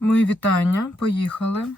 Мої вітання. Поїхали.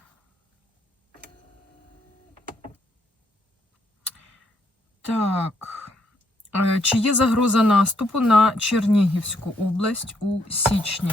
Так. Е, Чи є загроза наступу на Чернігівську область у січні?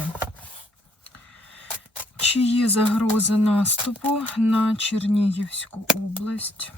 Чи є загроза наступу на Чернігівську область?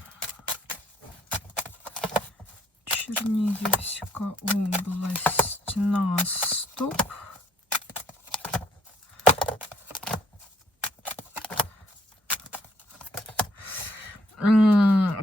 Чернігівська область. Наступ.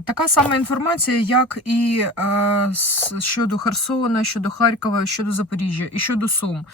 Така сама інформація, як і е, щодо Херсона, щодо Харкова, щодо Запоріжжя і щодо Сум.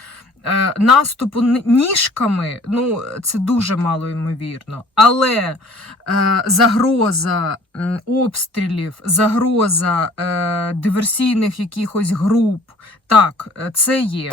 Е, наступу ніжками, ну це дуже мало ймовірно. Але е, загроза обстрілів, загроза е, диверсійних якихось груп, так, е, це є.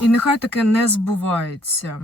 І нехай таке не збувається.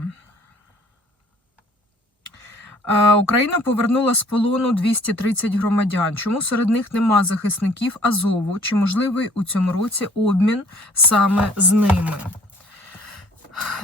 Україна повернула з полону 230 громадян. Чому серед них нема захисників Азову? Чи можливий у цьому році обмін саме з ними?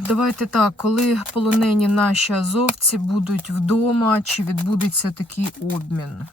Давайте так, коли полонені наші азовці будуть вдома, чи відбудеться такий обмін?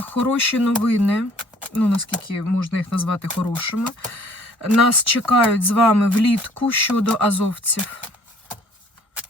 Хороші новини, ну наскільки можна їх назвати хорошими. Нас чекають з вами влітку щодо азовців.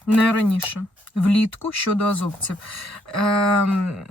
Не раніше. Влітку щодо азовців. Ем,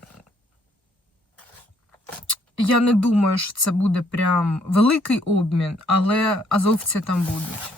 я не думаю, що це буде прям великий обмін, але азовці там будуть.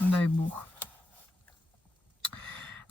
Дай Бог.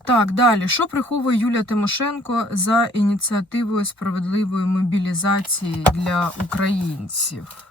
Так, далі. Що приховує Юлія Тимошенко за ініціативою справедливої мобілізації для українців?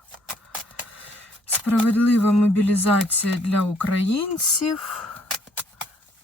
Справедлива мобілізація для українців.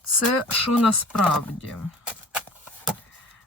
Це що насправді?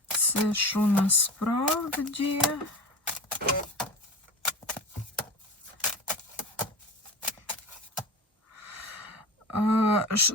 Це що насправді? А, ш-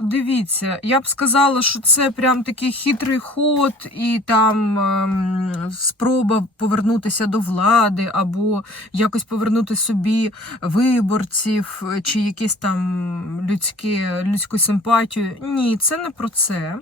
Дивіться, я б сказала, що це прям такий хитрий ход, і там ем, спроба повернутися до влади, або якось повернути собі виборців, е, чи якісь там людські, людську симпатію. Ні, це не про це.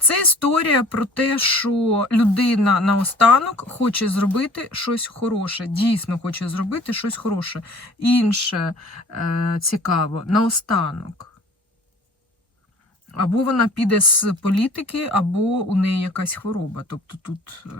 Це історія про те, що людина наостанок хоче зробити щось хороше, дійсно хоче зробити щось хороше. Інше е, цікаво, наостанок. Або вона піде з політики, або у неї якась хвороба. Тобто тут е,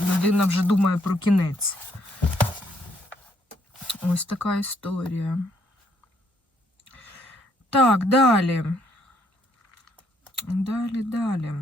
людина вже думає про кінець. Ось така історія. Так, далі. Далі, далі.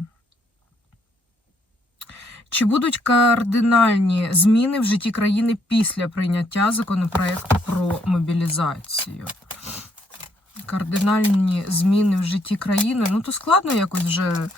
Чи будуть кардинальні зміни в житті країни після прийняття законопроекту про мобілізацію? Кардинальні зміни в житті країни. Ну, то складно якось вже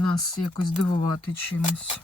нас якось дивувати чимось.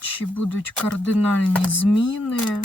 Чи будуть кардинальні зміни?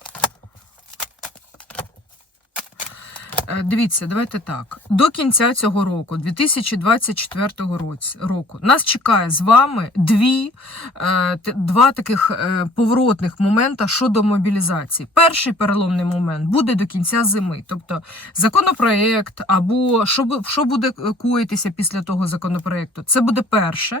Дивіться, давайте так. До кінця цього року, 2024 році, року, нас чекає з вами дві, е, два таких е, поворотних момента щодо мобілізації. Перший переломний момент буде до кінця зими. Тобто законопроект або що, що буде коїтися після того законопроекту, це буде перше.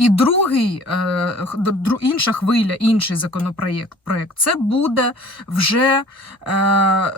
І другий, е, інша хвиля, інший законопроєкт, проєкт, це буде вже е,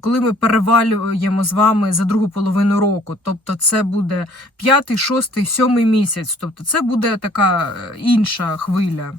коли ми перевалюємо з вами за другу половину року. Тобто це буде п'ятий, шостий, сьомий місяць. Тобто це буде така е, інша хвиля.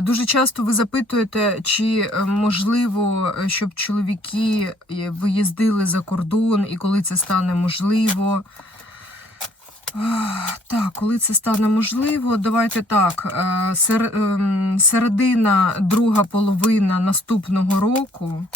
Дуже часто ви запитуєте, чи е, можливо, е, щоб чоловіки е, виїздили за кордон і коли це стане можливо. Так, коли це стане можливо, давайте так. е, ем, Середина, друга половина наступного року.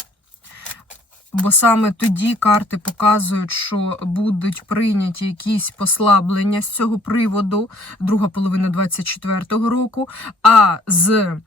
Бо саме тоді карти показують, що будуть прийняті якісь послаблення з цього приводу, друга половина 24-го року. А з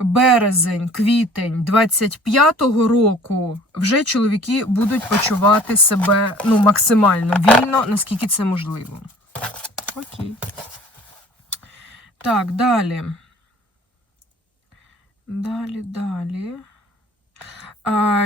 березень, квітень 25-го року вже чоловіки будуть почувати себе ну, максимально вільно, наскільки це можливо. Окей. Так, далі. Далі, далі.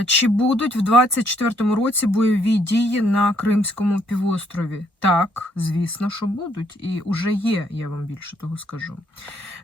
Чи будуть в 24-му році бойові дії на Кримському півострові? Так, звісно, що будуть. І вже є, я вам більше того скажу.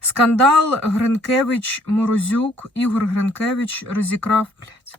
Скандал Гринкевич Морозюк, Ігор Гринкевич розікрав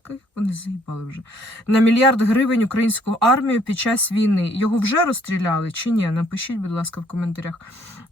блядь, вони заїбали вже на мільярд гривень українську армію під час війни. Його вже розстріляли чи ні? Напишіть, будь ласка, в коментарях.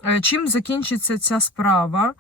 Е, Чим закінчиться ця справа?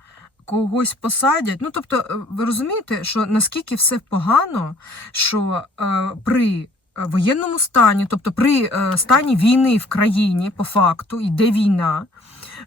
Когось посадять. Ну, тобто, е, ви розумієте, що наскільки все погано, що е, при воєнному стані, тобто при е, стані війни в країні, по факту, йде війна.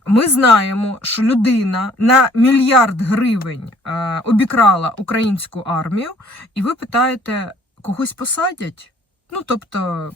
Ми знаємо, що людина на мільярд гривень е, обікрала українську армію, і ви питаєте, когось посадять? Ну, тобто,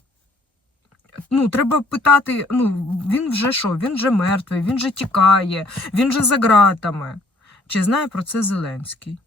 ну, треба питати: ну, він вже що? Він вже мертвий, він вже тікає, він вже за ґратами. Чи знає про це Зеленський?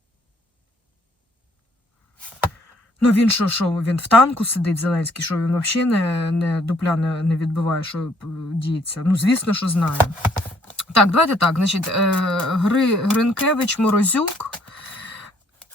Ну, він що, що він в танку сидить, Зеленський, що він взагалі не, не дупля не, не відбиває, що е, діється. Ну, звісно, що знає. Так, давайте так. Значить, е, Гри, Гринкевич, Морозюк.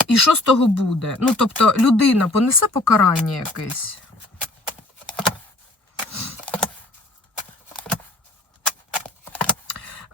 І що з того буде? Ну, тобто, людина понесе покарання якесь.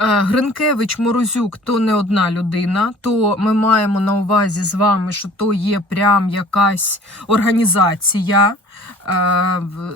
Гринкевич Морозюк то не одна людина, то ми маємо на увазі з вами, що то є прям якась організація, е,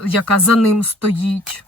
яка за ним стоїть.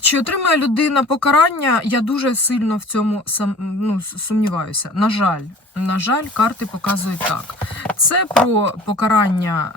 Чи отримає людина покарання? Я дуже сильно в цьому ну, сумніваюся. На жаль, на жаль, карти показують так. Це про покарання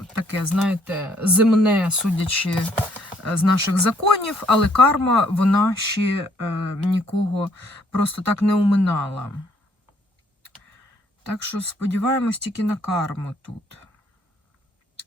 е, таке, знаєте, земне, судячи е, з наших законів, але карма вона ще е, нікого просто так не уминала. Так що сподіваємось тільки на карму тут.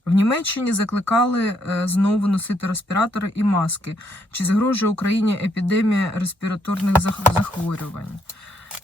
В Німеччині закликали е, знову носити респіратори і маски. Чи загрожує Україні епідемія респіраторних захворювань?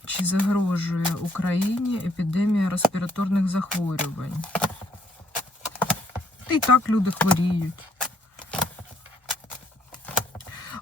Чи загрожує Україні епідемія респіраторних захворювань? І так люди хворіють.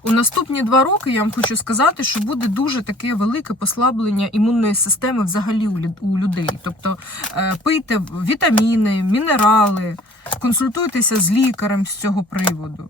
У наступні два роки я вам хочу сказати, що буде дуже таке велике послаблення імунної системи взагалі у людей. Тобто е, пийте вітаміни, мінерали, консультуйтеся з лікарем з цього приводу.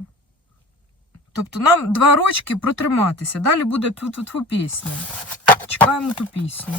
Тобто нам два рочки протриматися. Далі буде ту-ту-ту пісня. Чекаємо ту пісню.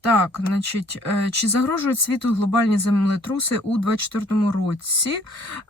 Так, значить, е, чи загрожують світу глобальні землетруси у 24-му році?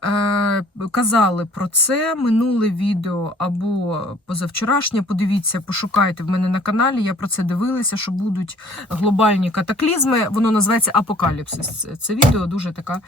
Е, Казали про це минуле відео або позавчорашнє. Подивіться, пошукайте в мене на каналі. Я про це дивилася, що будуть глобальні катаклізми. Воно називається Апокаліпсис. Це, відео дуже така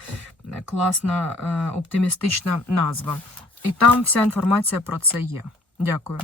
е, класна, оптимістична назва. І там вся інформація про це є. Дякую.